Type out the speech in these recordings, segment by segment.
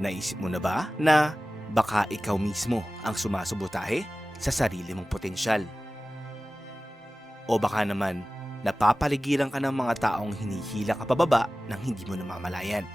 Naisip mo na ba na baka ikaw mismo ang sumasubutahe sa sarili mong potensyal? O baka naman napapaligiran ka ng mga taong hinihila ka pababa nang hindi mo namamalayan?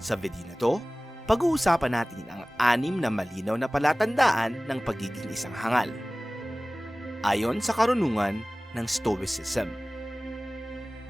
Sa video na to, pag-uusapan natin ang anim na malinaw na palatandaan ng pagiging isang hangal. Ayon sa karunungan ng Stoicism.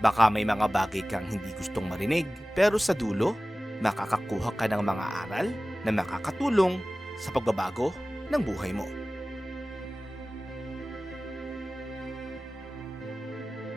Baka may mga bagay kang hindi gustong marinig pero sa dulo, makakakuha ka ng mga aral na makakatulong sa pagbabago ng buhay mo.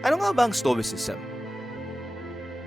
Ano nga ba ang Stoicism?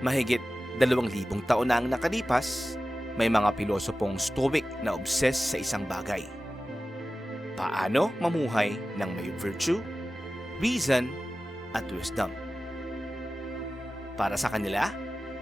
Mahigit dalawang libong taon na ang nakalipas, may mga pilosopong Stoic na obsessed sa isang bagay. Paano mamuhay ng may virtue, reason, at wisdom. Para sa kanila,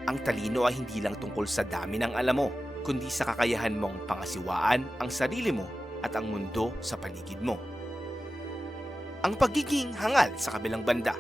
ang talino ay hindi lang tungkol sa dami ng alam mo, kundi sa kakayahan mong pangasiwaan ang sarili mo at ang mundo sa paligid mo. Ang pagiging hangal sa kabilang banda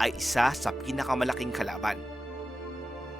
ay isa sa pinakamalaking kalaban.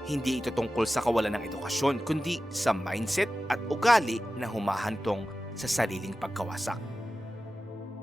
Hindi ito tungkol sa kawalan ng edukasyon, kundi sa mindset at ugali na humahantong sa sariling pagkawasak.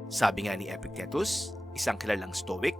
Sabi nga ni Epictetus, isang kilalang stoic,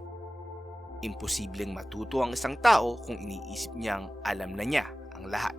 imposibleng matuto ang isang tao kung iniisip niyang alam na niya ang lahat.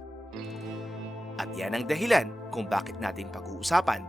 At yan ang dahilan kung bakit natin pag-uusapan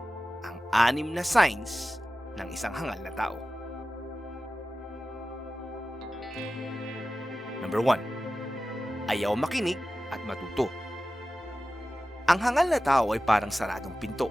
ang anim na signs ng isang hangal na tao. Number 1. Ayaw makinig at matuto. Ang hangal na tao ay parang saradong pinto.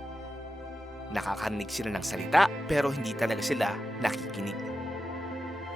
Nakakarinig sila ng salita pero hindi talaga sila nakikinig.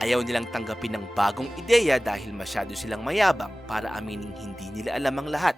Ayaw nilang tanggapin ng bagong ideya dahil masyado silang mayabang para aminin hindi nila alam ang lahat.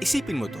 Isipin mo to.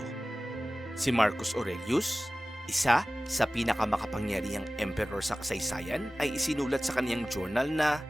Si Marcus Aurelius, isa sa pinakamakapangyarihang emperor sa kasaysayan ay isinulat sa kaniyang journal na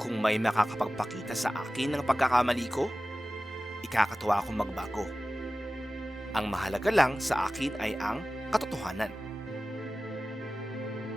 kung may makakapagpakita sa akin ng pagkakamali ko, ikakatuwa akong magbago. Ang mahalaga lang sa akin ay ang katotohanan.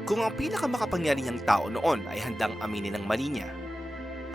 Kung ang pinakamakapangyarihang tao noon ay handang aminin ng mali niya,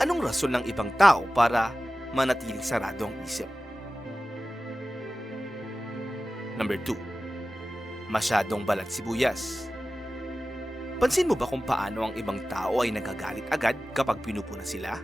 anong rason ng ibang tao para manatiling sarado ang isip? Number 2. Masyadong balat sibuyas. Pansin mo ba kung paano ang ibang tao ay nagagalit agad kapag pinupuna sila?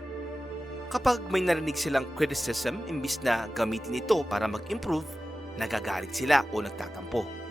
Kapag may narinig silang criticism imbis na gamitin ito para mag-improve, nagagalit sila o nagtatampo.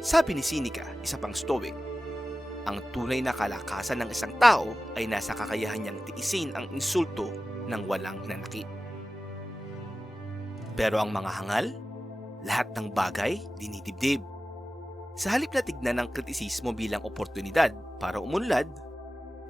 Sabi ni Seneca, isa pang stoic, ang tunay na kalakasan ng isang tao ay nasa kakayahan niyang tiisin ang insulto ng walang nanakit. Pero ang mga hangal, lahat ng bagay dinidibdib. Sa halip na tignan ng kritisismo bilang oportunidad para umunlad,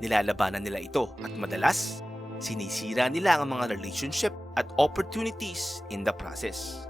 nilalabanan nila ito at madalas, sinisira nila ang mga relationship at opportunities in the process.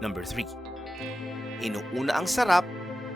Number 3. Inuuna ang sarap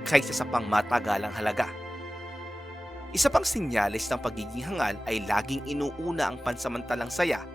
kaysa sa pangmatagalang halaga. Isa pang sinyalis ng pagiging hangal ay laging inuuna ang pansamantalang saya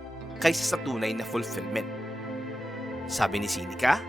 kaysa sa tunay na fulfillment. Sabi ni Seneca,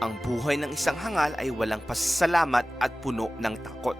ang buhay ng isang hangal ay walang pasasalamat at puno ng takot.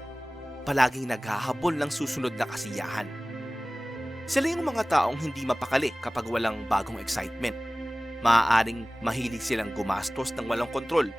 Palaging naghahabol ng susunod na kasiyahan. Sila yung mga taong hindi mapakali kapag walang bagong excitement. Maaaring mahilig silang gumastos ng walang kontrol,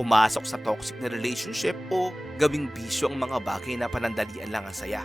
pumasok sa toxic na relationship o gawing bisyo ang mga bagay na panandalian lang ang saya.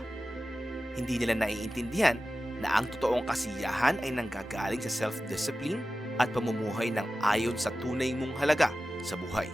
Hindi nila naiintindihan na ang totoong kasiyahan ay nanggagaling sa self-discipline at pamumuhay ng ayon sa tunay mong halaga sa buhay.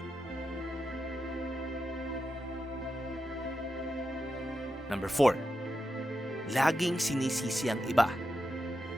Number 4. Laging sinisisi ang iba.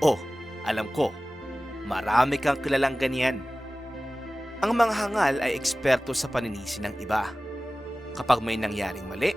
Oh, alam ko, marami kang kilalang ganyan. Ang mga hangal ay eksperto sa paninisi ng iba. Kapag may nangyaring mali,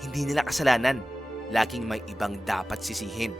hindi nila kasalanan. Laging may ibang dapat sisihin.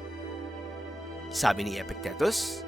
Sabi ni Epictetus,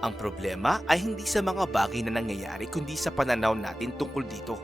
ang problema ay hindi sa mga bagay na nangyayari kundi sa pananaw natin tungkol dito.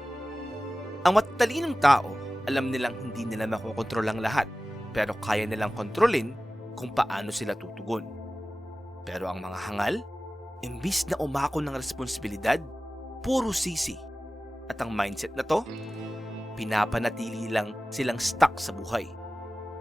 Ang matalinong tao, alam nilang hindi nila makokontrol ang lahat, pero kaya nilang kontrolin kung paano sila tutugon. Pero ang mga hangal, imbis na umako ng responsibilidad, puro sisi. At ang mindset na to, pinapanatili lang silang stuck sa buhay.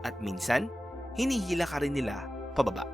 At minsan, hinihila ka rin nila pababa.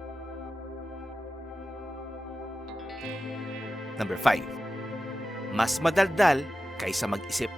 Number 5. Mas madaldal kaysa mag-isip.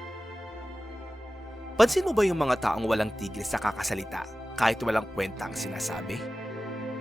Pansin mo ba yung mga taong walang tigil sa kakasalita kahit walang kwenta ang sinasabi?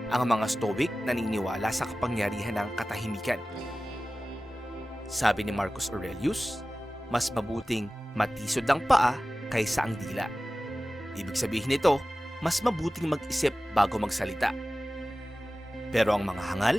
Ang mga stoic naniniwala sa kapangyarihan ng katahimikan. Sabi ni Marcus Aurelius, mas mabuting matisod ang paa kaysa ang dila. Ibig sabihin nito, mas mabuting mag-isip bago magsalita. Pero ang mga hangal,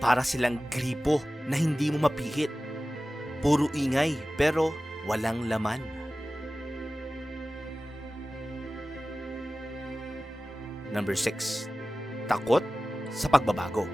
para silang gripo na hindi mo mapihit. Puro ingay pero walang laman. Number 6. Takot sa pagbabago.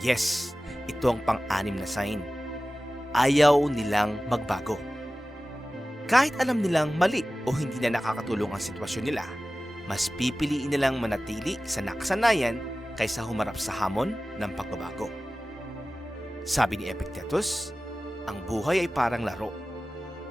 Yes, ito ang pang-anim na sign. Ayaw nilang magbago. Kahit alam nilang mali o hindi na nakakatulong ang sitwasyon nila, mas pipiliin nilang manatili sa nakasanayan kaysa humarap sa hamon ng pagbabago. Sabi ni Epictetus, ang buhay ay parang laro.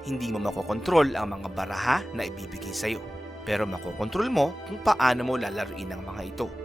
Hindi mo makokontrol ang mga baraha na ibibigay sa'yo, pero makokontrol mo kung paano mo lalaruin ang mga ito.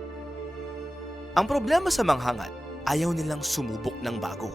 Ang problema sa manghangat, ayaw nilang sumubok ng bago.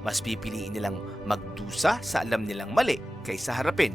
Mas pipiliin nilang magdusa sa alam nilang mali kaysa harapin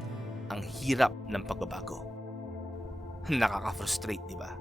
ang hirap ng pagbabago. Nakaka-frustrate, di ba?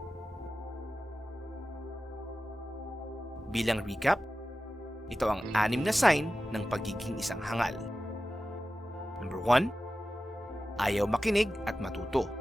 Bilang recap, ito ang anim na sign ng pagiging isang hangal. Number 1, ayaw makinig at matuto.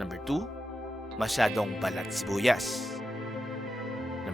Number 2, masyadong balat sibuyas.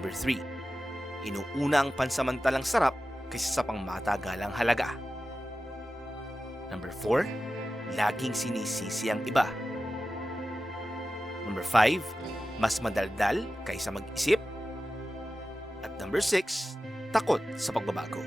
Number 3, inuuna ang pansamantalang sarap kaysa sa pangmatagalang halaga. Number 4, laging sinisisi ang iba. Number 5, mas madaldal kaysa mag-isip. At number 6, takot sa pagbabago.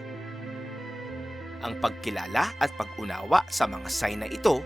Ang pagkilala at pag-unawa sa mga sign na ito,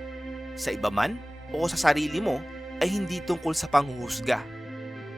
sa iba man o sa sarili mo, ay hindi tungkol sa panghuhusga,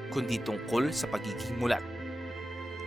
kundi tungkol sa pagiging mulat.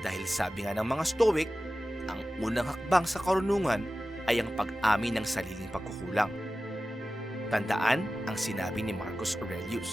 Dahil sabi nga ng mga Stoic, ang unang hakbang sa karunungan ay ang pag-amin ng sariling pagkukulang. Tandaan ang sinabi ni Marcus Aurelius.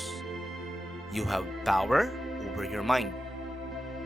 You have power over your mind,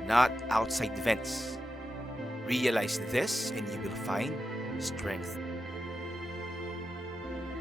not outside events. Realize this and you will find strength.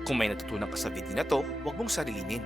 Kung may natutunan ka sa video na to, huwag mong sarilinin.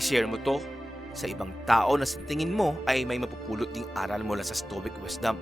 I-share mo to sa ibang tao na sa tingin mo ay may mapupulot ding aral mula sa Stoic Wisdom.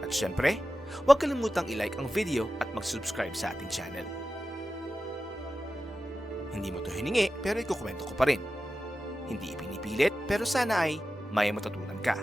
At syempre, huwag kalimutang i-like ang video at mag-subscribe sa ating channel. Hindi mo to hiningi pero ikukwento ko pa rin. Hindi ipinipilit pero sana ay may matutunan ka.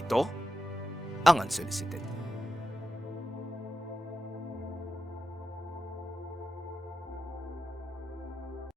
Ito ang unsolicited.